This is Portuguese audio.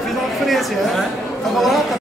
fiz uma referência. Estava né? lá,